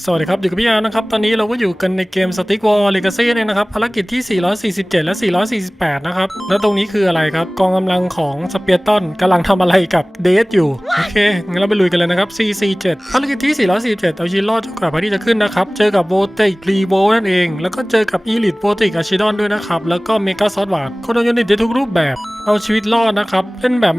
สวัสดีครับ อยู่กับพี่อาร์นะครับ ตอนนี้เราก็อยู่กันในเกม Stick War Legacy เนี่ยนะครับ ภารกิจที่ 447 และ 448 นะครับ แล้วตรงนี้คืออะไรครับ กองกำลังของสเปียร์ตันกำลังทำอะไรกับเดสอยู่ โอเค งั้นเราไปลุยกันเลยนะครับ 447 ภารกิจที่ 447 เอาชีรอดจนกว่าพาทิตย์จะขึ้นนะครับ เจอกับโวติกรีโวนั่นเอง แล้วก็เจอกับอีลิทโวติกอาชิดอนด้วยนะครับ แล้วก็เมกาซอสวาร์ดคนยูนิตได้ทุกรูปแบบเอาชีวิตรอดนะครับเล่นแบบไ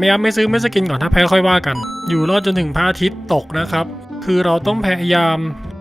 ม่ยับไม่ซื้อไม่สกินก่อนถ้าแพ้ค่อยว่ากัน อยู่รอดจนถึงพระอาทิตย์ตกนะครับคือเราต้องพยายาม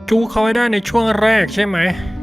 จูเขาให้ได้ในช่วงแรกใช่ไหม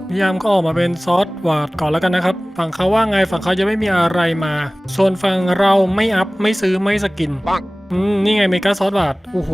พยายามก็ออกมาเป็นซอสวาดก่อนแล้วกันนะครับ ฝั่งเขาว่าไงฝั่งเขาจะไม่มีอะไรมา ส่วนฝั่งเราไม่อัพไม่ซื้อไม่สกินปังอืมนี่ไงเมกาซอสวาดโอ้โห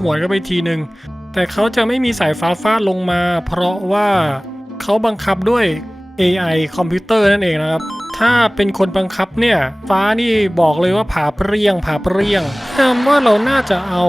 หวยก็ไปทีหนึ่งแต่เขาจะไม่มีสายฟ้าฟาดลงมา เพราะว่าเขาบังคับด้วย AI คอมพิวเตอร์นั่นเองนะครับ ถ้าเป็นคนบังคับเนี่ย ฟ้านี่บอกเลยว่าผ่าเปรี้ยงผ่าเปรี้ยงแอมว่าเราน่าจะเอา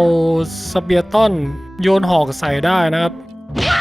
สเปียร์ตันโยนหอกใส่ได้นะครับ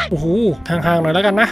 โอ้โหห่างๆหน่อยแล้วกันนะ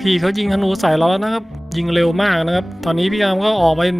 พี่เขายิงธนูใส่เราแล้วนะครับ ยิงเร็วมากนะครับ ตอนนี้พี่อามก็ออกเป็น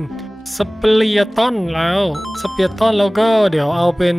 สเปียร์ตันแล้ว สเปียร์ตันแล้วก็เดี๋ยวเอาเป็น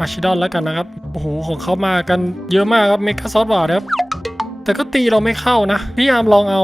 อาชิดอนแล้วกันนะครับ โอ้โห ของเขามากันเยอะมากครับ เมกาซอสบาร์ครับ แต่ก็ตีเราไม่เข้านะ พี่อามลองเอา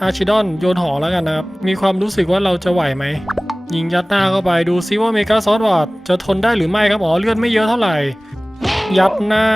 อาชิดอนโยนหอแล้วกันนะครับ มีความรู้สึกว่าเราจะไหวไหม ยิงยัดหน้าเข้าไปดูซิว่าเมกาซอสบาร์จะทนได้หรือไม่ครับ อ๋อ เลือดไม่เยอะเท่าไหร่ ยัดหน้า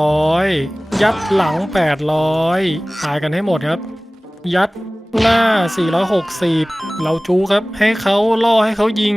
400 ยัดหลัง 800 ตายกันให้หมดครับ ยัดหน้า 460 เราจูครับ ให้เขาล่อให้เขายิง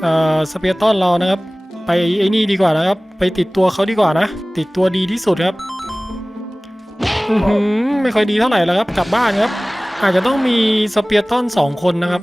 เอ่อสเปียร์ตอนเรานะครับ ไปไอ้นี่ดีกว่านะครับ ไปติดตัวเขาดีกว่านะ ติดตัวดีที่สุดครับอือหือไม่ค่อยดีเท่าไหร่แล้วครับ กลับบ้านครับ อาจจะต้องมีสเปียร์ตอนสองคนนะครับ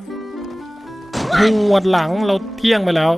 หัวหลังเราเที่ยงไปแล้ว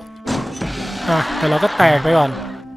อะแต่เราก็แตกไปก่อน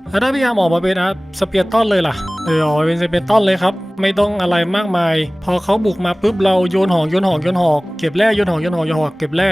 แล้วถ้าพี่ยามออกมาเป็นอาร์ตสเปียร์ตันเลยล่ะ เออเป็นสเปียร์ตันเลยครับ ไม่ต้องอะไรมากมาย พอเขาบุกมาปุ๊บเราโยนหอกโยนหอกโยนหอกเก็บแร่โยนหอกโยนหอกโยนหอกเก็บแร่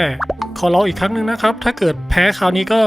ขอร้องอีกครั้งหนึ่งนะครับ ถ้าเกิดแพ้คราวนี้ก็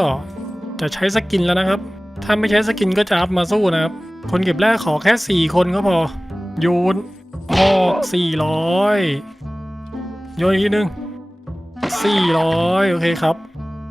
จะใช้สกินแล้วนะครับ ถ้าไม่ใช้สกินก็จะอัพมาสู้นะครับ คนเก็บแร่ขอแค่ 4 คนก็พอ โยนหอก400 โยนอีกทีหนึง400 โอเคครับ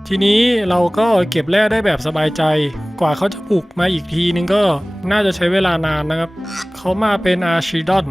ทีนี้เราก็เก็บแร่ได้แบบสบายใจ กว่าเขาจะปลุกมาอีกทีนึงก็น่าจะใช้เวลานานนะครับ เขามาเป็นอาชิดอน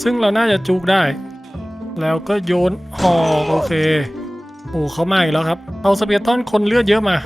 ซึ่งเราน่าจะจุกได้ แล้วก็โยนหอกโอเค โอ้เขามาอีกแล้วครับ เอาสเปียร์ตอนคนเลือดเยอะมา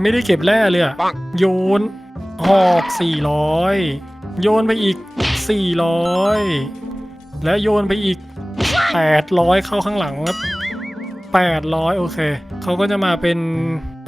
ไม่ได้เก็บแร่เลยอะโยนหอก400 โยนไปอีก 400 และโยนไปอีก 800 เข้าข้างหลังครับ 800 โอเค เขาก็จะมาเป็น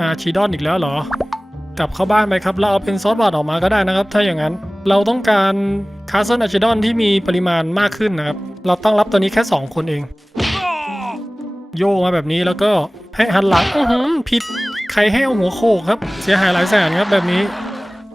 อาชิดอนอีกแล้วเหรอ กลับเข้าบ้านไปครับ เราเอาเป็นซอสบาดออกมาก็ได้นะครับ ถ้าอย่างนั้น เราต้องการคาสเซิลอาชิดอนที่มีปริมาณมากขึ้นนะครับ เราต้องรับตัวนี้แค่ 2 คนเอง โยมาแบบนี้แล้วก็ให้หันหลังผิดใครให้เอาหัวโขกครับ เสียหายหลายแสนครับแบบนี้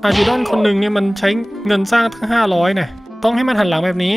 อาชิดอนคนหนึ่งเนี่ยมันใช้เงินสร้างทั้ง 500เนี่ยต้องให้มันหันหลังแบบนี้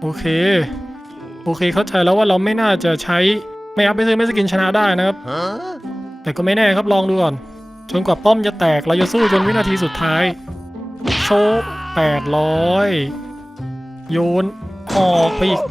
โอเค โอเคเข้าใจแล้วว่าเราไม่น่าจะใช้ ไม่อัพไม่ซื้อไม่สกินชนะได้นะครับ Huh? แต่ก็ไม่แน่ครับลองดูก่อน จนกว่าป้อมจะแตกเราจะสู้จนวินาทีสุดท้าย โชว์800โยนหอกไปอีก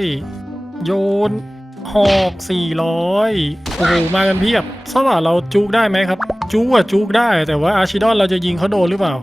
800โยนหอก400โอ้โหมากันเพียบสว่าเราจุกได้ไหมครับ จุกอะจุกได้ แต่ว่าอาชิดอนเราจะยิงเขาโดนหรือเปล่า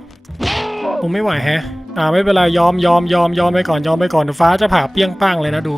ผมไม่ไหวแฮะอ่าไม่เป็นไรยอมยอมยอมยอมไปก่อนยอมไปก่อนเดี๋ยวฟ้าจะผ่าเปรี้ยงป้างเลยนะดู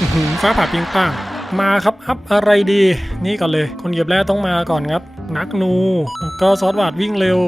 อื้อหือฟ้าผ่าเปรี้ยงป้าง มาครับ อัพอะไรดี นี่ก่อนเลย คนเก็บแร่ต้องมาก่อนครับ นักนูแล้วก็ซอสวาดวิ่งเร็ว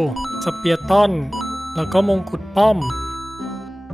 สเปียร์ต้อน แล้วก็มงกุฎป้อม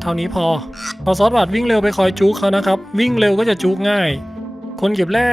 เท่านี้พอพอซอสวาดวิ่งเร็วไปคอยจุกเขานะครับ วิ่งเร็วก็จะจุกง่าย คนเก็บแร่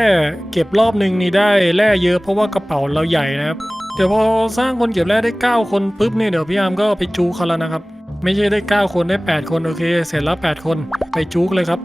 เก็บรอบหนึ่งนี่ได้แร่เยอะเพราะว่ากระเป๋าเราใหญ่นะครับ เดี๋ยวพอสร้างคนเก็บแร่ได้ 9 คนปุ๊บเนี่ยเดี๋ยวพี่อาร์มก็ไปจูกเขาแล้วนะครับ ไม่ใช่ได้ 9 คนได้ 8 คนโอเค เสร็จแล้ว 8 คนไปจุกเลยครับ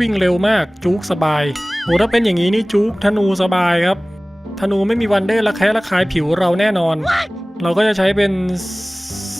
วิ่งเร็วมากจุกสบายโหถ้าเป็นอย่างนี้นี่จุกธนูสบายครับ ธนูไม่มีวันได้ระแคะระคายผิวเราแน่นอน เราก็จะใช้เป็น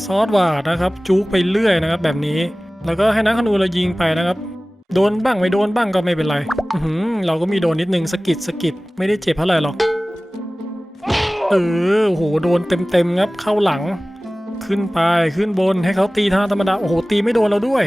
ซอสหวาดนะครับจุกไปเรื่อยนะครับ แบบนี้ แล้วก็ให้นักธนูเรายิงไปนะครับ โดนบ้างไม่โดนบ้างก็ไม่เป็นไรอืเราก็มีโดนนิดนึงสกิดสกิดไม่ได้เจ็บเท่าไหร่หรอกเออโอ้โหโดนเต็มๆครับเข้าหลัง ขึ้นไปขึ้นบนให้เขาตีท่าธรรมดาโอ้โหตีไม่โดนเราด้วย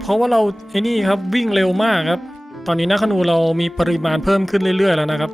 เพราะว่าเราไอ้นี่ครับวิ่งเร็วมากครับ ตอนนี้นักขนูเรามีปริมาณเพิ่มขึ้นเรื่อย ๆ แล้วนะครับ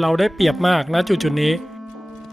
เราได้เปรียบมากนะจุดจุดๆนี้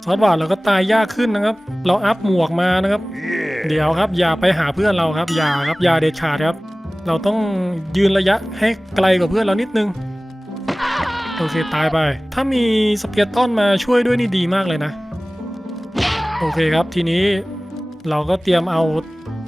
ซอสบาร์เราก็ตายยากขึ้นนะครับ เราอัพหมวกมานะครับ Yeah. เดี๋ยวครับอย่าไปหาเพื่อนเราครับอย่าครับอย่าเด็ดขาดครับ เราต้องยืนระยะให้ไกลกว่าเพื่อนเรานิดนึงโอเคตายไป ถ้ามีสเปียร์ต้อนมาช่วยด้วยนี่ดีมากเลยนะ โอเคครับ ทีนี้เราก็เตรียมเอา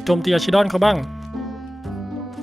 โจมตีอาชิดอนเขาบ้าง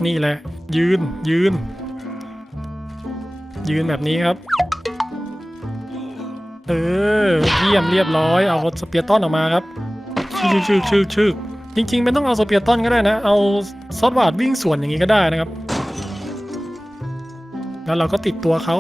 นี่แหละ ยืนยืน ยืนแบบนี้ครับ เออเยี่ยมเรียบร้อยเอาสเปียร์ต้อนออกมาครับชึกชึกชึกชึกจริงๆไม่ต้องเอาสเปียร์ต้อนก็ได้นะ เอาซอสวาดวิ่งสวนอย่างนี้ก็ได้นะครับ แล้วเราก็ติดตัวเขา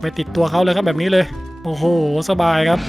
ไปติดตัวเขาเลยครับแบบนี้เลย โอ้โห สบายครับ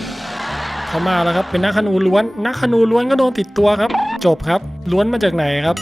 เขามาแล้วครับ เป็นนักขนูล้วน นักขนูล้วนก็โดนติดตัวครับ จบครับ ล้วนมาจากไหนครับ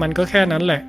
มันก็แค่นั้นแหละ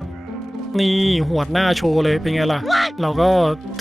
นี่หวดหน้าโชว์เลยเป็นไงล่ะ เราก็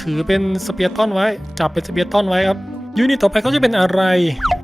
ถือเป็นสเปียร์ต้นไว้ จับเป็นสเปียร์ต้นไว้ครับ ยูนิตต่อไปเขาจะเป็นอะไร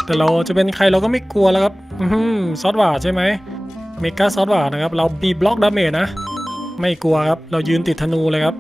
แต่เราจะเป็นใครเราก็ไม่กลัวแล้วครับ อือหือซอสหวาใช่ไหมเมกาซอสหวานะครับ เรามีบล็อกดาเมจนะ ไม่กลัวครับ เรายืนติดธนูเลยครับ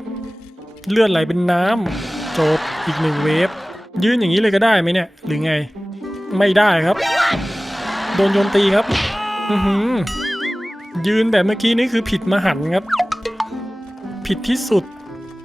เลือดไหลเป็นน้ำจบอีกหนึ่งเวฟยืนอย่างนี้เลยก็ได้ไหมเนี่ย หรือไง ไม่ได้ครับ โดนโจมตีครับ อืยืนแบบเมื่อกี้นี่คือผิดมหันครับ ผิดที่สุด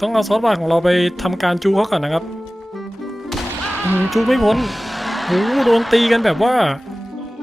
ต้องเอาซอสหวาของเราไปทำการจูเขาก่อนนะครับจูไม่พ้นโอ้โหโดนตีกันแบบว่า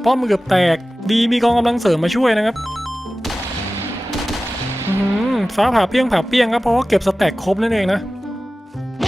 ป้อมเกือบแตก ดีมีกองกำลังเสริมมาช่วยนะครับฟ้าผ่าเปี้ยงผ่าเปี้ยงครับเพราะว่าเก็บสแต็กครบนั่นเองนะ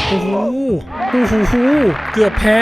โอ้โห โอ้โห เกือบแพ้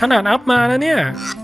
ขนาดอัพมานะเนี่ย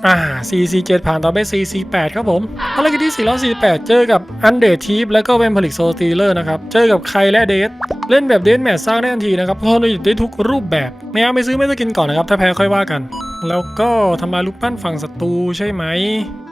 อ่า CC7 ผ่านต่อไป CC8 ครับผมภารกิจที่ 448 เจอกับอันเด t ทีฟแล้วก็เวนผลิตโซตีเลอร์นะครับ เจอกับใครและเดทเล่นแบบเดทแมทสร้างได้ทันทีนะครับเพราะเราได้ทุกรูปแบบไม่เอาไปซื้อไม่ต้องกินก่อนนะครับ ถ้าแพ้ค่อยว่ากัน แล้วก็ทำลายรูปปั้นฝั่งศัตรูใช่ไหม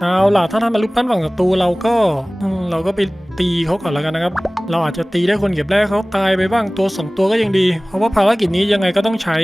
เอาล่ะถ้าทำลายรูปปั้นฝั่งศัตรูเราก็เราก็ไปตีเขาก่อนแล้วกันนะครับ เราอาจจะตีได้คนเก็บแรกเขาตายไปบ้างตัวสองตัวก็ยังดี เพราะว่าภารกิจนี้ยังไงก็ต้องใช้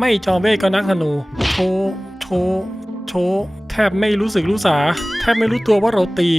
ไม่จอมเวทก็นักธนูโชว์โชว์โชว์แทบไม่รู้สึกรู้สา แทบไม่รู้ตัวว่าเราตี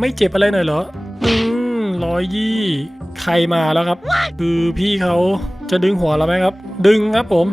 ไม่เจ็บอะไรหน่อยเหรอ อืมร้อยยี่ใครมาแล้วครับ คือพี่เขาจะดึงหัวเราไหมครับ ดึงครับผม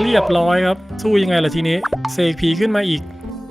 เรียบร้อยครับ สู้ยังไงล่ะทีนี้ เสกผีขึ้นมาอีก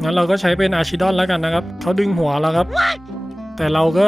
งั้นเราก็ใช้เป็นอาชิดอนแล้วกันนะครับ เขาดึงหัวเราครับ แต่เราก็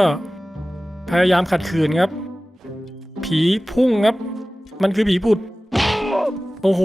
พยายามขัดขืนครับ ผีพุ่งครับ มันคือผีผุด โอ้โห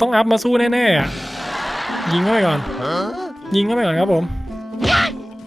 ต้องอัพมาสู้แน่ๆยิงเข้าไปก่อน ยิงเข้าไปก่อนครับผม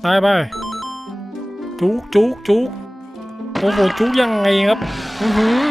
ตายไป จุกจุกจุกโอ้โห จุกยังไงครับ อือหือ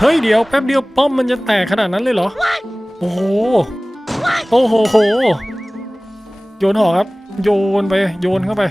เฮ้ย เดี๋ยวแป๊บเดียวป้อมมันจะแตกขนาดนั้นเลยเหรอ โอ้โห โอ้โหโห โยนหอกครับ โยนไป โยนเข้าไป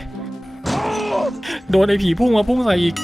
โดนไอ้ผีพุ่งมาพุ่งใส่อีก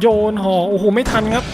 โยนหอก โอ้โห ไม่ทันครับ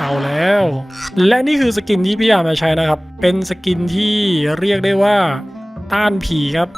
เอาแล้ว และนี่คือสกินที่พี่ยามมาใช้นะครับ เป็นสกินที่เรียกได้ว่าต้านผีครับ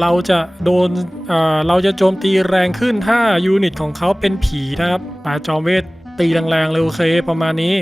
เราจะโดนเเราจะโจมตีแรงขึ้นถ้ายูนิตของเขาเป็นผีนะครับปาจอมเวทตีแรงๆเลยโอเคประมาณนี้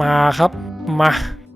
มาครับ มา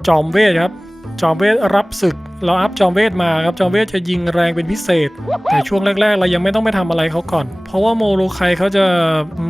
จอมเวทครับ จอมเวทรับศึก เราอัพจอมเวทมาครับจอมเวทจะยิงแรงเป็นพิเศษ แต่ช่วงแรก ๆ เรายังไม่ต้องไปทำอะไรเขาก่อน เพราะว่าโมโรไคเขาจะ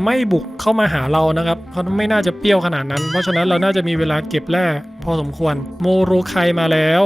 ไม่บุกเข้ามาหาเรานะครับเขาไม่น่าจะเปรี้ยวขนาดนั้น เพราะฉะนั้นเราน่าจะมีเวลาเก็บแร่พอสมควร โมโรไคมาแล้ว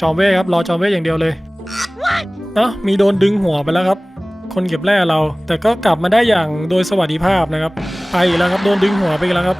จอมเวทครับรอจอมเวทอย่างเดียวเลยเนาะมีโดนดึงหัวไปแล้วครับ คนเก็บแร่เรา แต่ก็กลับมาได้อย่างโดยสวัสดิภาพนะครับ ไปอีกแล้วครับโดนดึงหัวไปแล้วครับ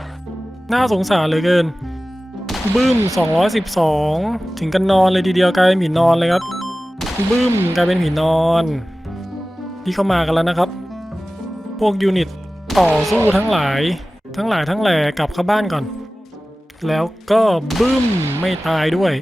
น่าสงสารเหลยเกิน บึ้ม 212 ถึงกันนอนเลยทีเดียวกลายเป็นผีนอนเลยครับ บึ้มกลายเป็นผีนอน ที่เข้ามากันแล้วนะครับ พวกยูนิตต่อสู้ทั้งหลาย ทั้งหลายทั้งแหล่กลับเข้าบ้านก่อน แล้วก็บึ้มไม่ตายด้วย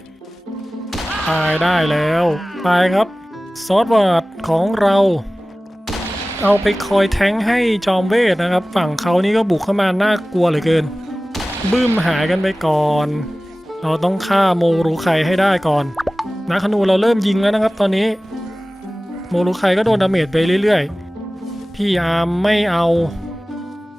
ตายได้แล้ว ตายครับ ซอสวาดของเรา เอาไปคอยแทงให้จอมเวทนะครับ ฝั่งเขานี่ก็บุกเข้ามาน่ากลัวเหลือเกิน บึ้มหายกันไปก่อน เราต้องฆ่าโมรุไคให้ได้ก่อนนักขนูเราเริ่มยิงแล้วนะครับ ตอนนี้ โมรุไคก็โดนดาเมจไปเรื่อยๆ พี่อาร์มไม่เอา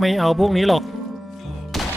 ไม่เอาพวกนี้หรอก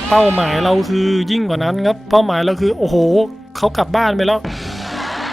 เป้าหมายเราคือยิ่งกว่านั้นครับ เป้าหมายเราคือโอ้โหเขากลับบ้านไปแล้ว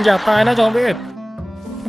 อย่าตายนะจอมเวท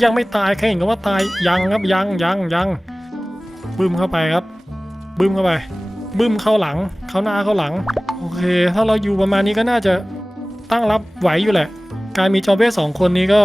ยังไม่ตายแค่เห็นก็ว่าตายยังครับยังยังยังบึ้มเข้าไปครับ บึ้มเข้าไป บึ้มเข้าหลัง เข้าหน้าเข้าหลัง โอเค ถ้าเราอยู่ประมาณนี้ก็น่าจะตั้งรับไหวอยู่แหละ การมีจอมเวทสองคนนี้ก็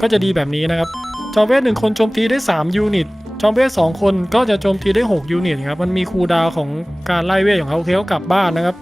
ก็จะดีแบบนี้นะครับ จอมเวทหนึ่งคนโจมตีได้ 3 ยูนิต จอมเวทสองคนก็จะโจมตีได้ 6 ยูนิตครับ มันมีคูลดาวของการไล่เวทของเขาโอเคเขากลับบ้านนะครับ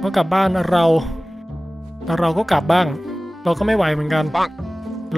เขากลับบ้านเราเราก็กลับบ้าง เราก็ไม่ไหวเหมือนกัน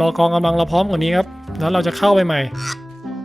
รอกองกำลังเราพร้อมกว่านี้ครับ แล้วเราจะเข้าไปใหม่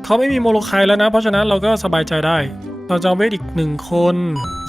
เขาไม่มีโมโลไคแล้วนะ เพราะฉะนั้นเราก็สบายใจได้ เราจอมเวทอีกหนึ่งคน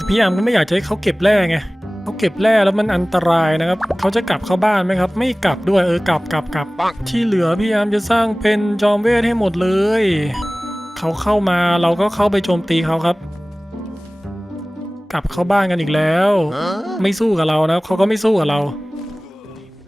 พี่ยามก็ไม่อยากจะให้เขาเก็บแร่ไงเขาเก็บแร่แล้วมันอันตรายนะครับ เขาจะกลับเข้าบ้านไหมครับ ไม่กลับด้วยเออกลับกลับกลับที่เหลือพี่ยามจะสร้างเป็นจอมเวทให้หมดเลย เขาเข้ามาเราก็เข้าไปโจมตีเขาครับ กลับเข้าบ้านกันอีกแล้ว ไม่สู้กับเรานะเขาก็ไม่สู้กับเรา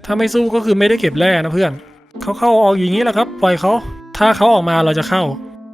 ถ้าไม่สู้ก็คือไม่ได้เก็บแร่นะเพื่อนเขาเข้าออกอย่างนี้แหละครับ ปล่อยเขาถ้าเขาออกมาเราจะเข้า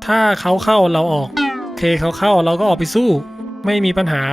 ถ้าเขาเข้าเราออก เคเขาเข้าเราก็ออกไปสู้ ไม่มีปัญหา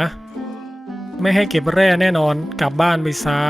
ไม่ให้เก็บแร่แน่นอนกลับบ้านไปซา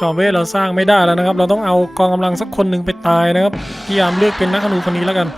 จอมเวทเราสร้างไม่ได้แล้วนะครับ เราต้องเอากองกำลังสักคนหนึ่งไปตายนะครับพยายามเลือกเป็นนักธนูคนนี้แล้วกัน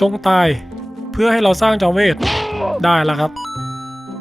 จงตาย เพื่อให้เราสร้างจอมเวทได้แล้วครับ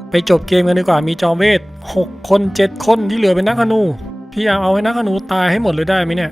ไปจบเกมกันดีกว่ามีจอมเวท6คน7คนที่เหลือเป็นนักธนูพยายามเอาให้นักธนูตายให้หมดเลยได้ไหมเนี่ย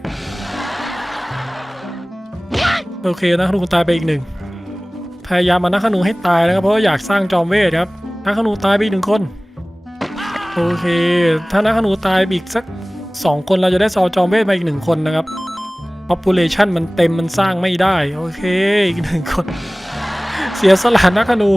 โอเคนักธนูตายไปอีกหนึ่ง พยายามมานักธนูให้ตายนะครับเพราะว่าอยากสร้างจอมเวทครับนักธนูตายไปอีหนึ่งคนโอเค ถ้านักธนูตายอีกสักสองคนเราจะได้ซอจอมเวทมาอีกหนึ่งคนนะครับ population มันเต็มมันสร้างไม่ได้โอเคอีกหนึ่งคน เสียสละนักธนู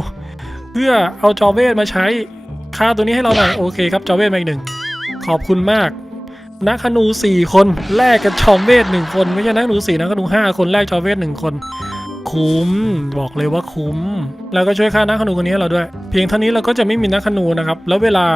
เพื่อเอาจอมเวทมาใช้ค่าตัวนี้ให้เราหน่อยโอเคครับจอมเวทมาอีกหนึ่งขอบคุณมากนักธนูสี่คนแลกกับจอมเวทหนึ่งคน ไม่ใช่นักธนูสี่นักธนูห้าคนแลกจอมเวทหนึ่งคน คุ้ม บอกเลยว่าคุ้ม แล้วก็ช่วยค่านักธนูคนนี้เราด้วย เพียงเท่านี้เราก็จะไม่มีนักธนูนะครับ แล้วเวลา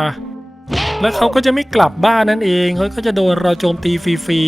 แล้วเขาก็จะไม่กลับบ้านนั่นเองเขาก็จะโดนเราโจมตีฟรี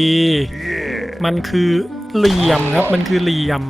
ๆมันคือเหลี่ยมครับ มันคือเหลี่ยม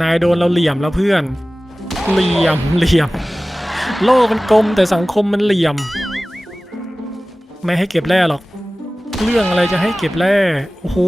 นายโดนเราเหลี่ยมแล้วเพื่อน เหลี่ยมเหลี่ยม โลกมันกลมแต่สังคมมันเหลี่ยม ไม่ให้เก็บแร่หรอก เรื่องอะไรจะให้เก็บแร่โอ้โห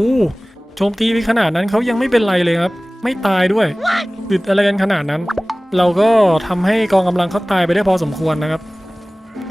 โจมตีไปขนาดนั้นเขายังไม่เป็นไรเลยครับ ไม่ตายด้วยอึดอะไรกันขนาดนั้น เราก็ทำให้กองกำลังเขาตายไปได้พอสมควรนะครับ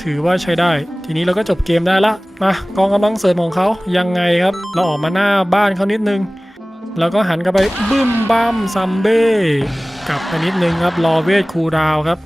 ถือว่าใช้ได้ ทีนี้เราก็จบเกมได้ละมากองกำลังเสริมของเขายังไงครับ เราออกมาหน้าบ้านเขานิดนึง แล้วก็หันกลับไปบึ้มบัมซัมเบ้กลับไปนิดนึงครับรอเวทคูดาวครับ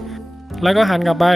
แล้วก็หันกลับไป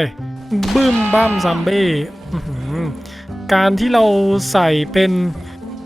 บึ้มบัมซัมเบ้การที่เราใส่เป็น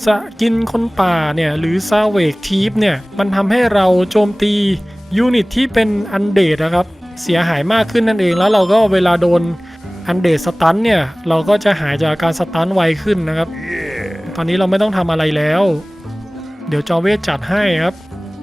สกินคนป่าเนี่ยหรือซาเวกทีฟเนี่ยมันทำให้เราโจมตียูนิตที่เป็นอันเดดนะครับ เสียหายมากขึ้นนั่นเองแล้วเราก็เวลาโดนอันเดดสตันเนี่ยเราก็จะหายจากการสตันไวขึ้นนะครับ ตอนนี้เราไม่ต้องทำอะไรแล้ว เดี๋ยวจอมเวทจัดให้ครับ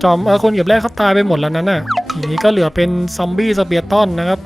จอมเออคนเก็บแรกเขาตายไปหมดแล้วนั้นน่ะทีนี้ก็เหลือเป็นซอมบี้สเปียร์ตันนะครับ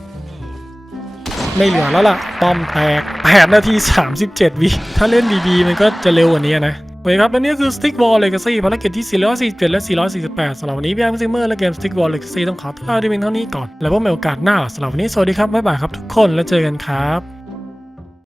ไม่เหลือแล้วล่ะป้อมแตก 8 นาที 37 วิ ถ้าเล่นดีๆ มันก็จะเร็วกว่านี้นะ โอเคครับและนี่คือ Stick Wall Legacy ภารกิจที่ 447 และ 448สำหรับวันนี้พี่แอมซิมเมอร์และเกม Stick Wall Legacy ต้องขอตัวลาไปเพียงเท่านี้ก่อน แล้วพบกันใหม่โอกาสหน้าสำหรับวันนี้สวัสดีครับบ๊ายบายครับทุกคนแล้วเจอกันครับ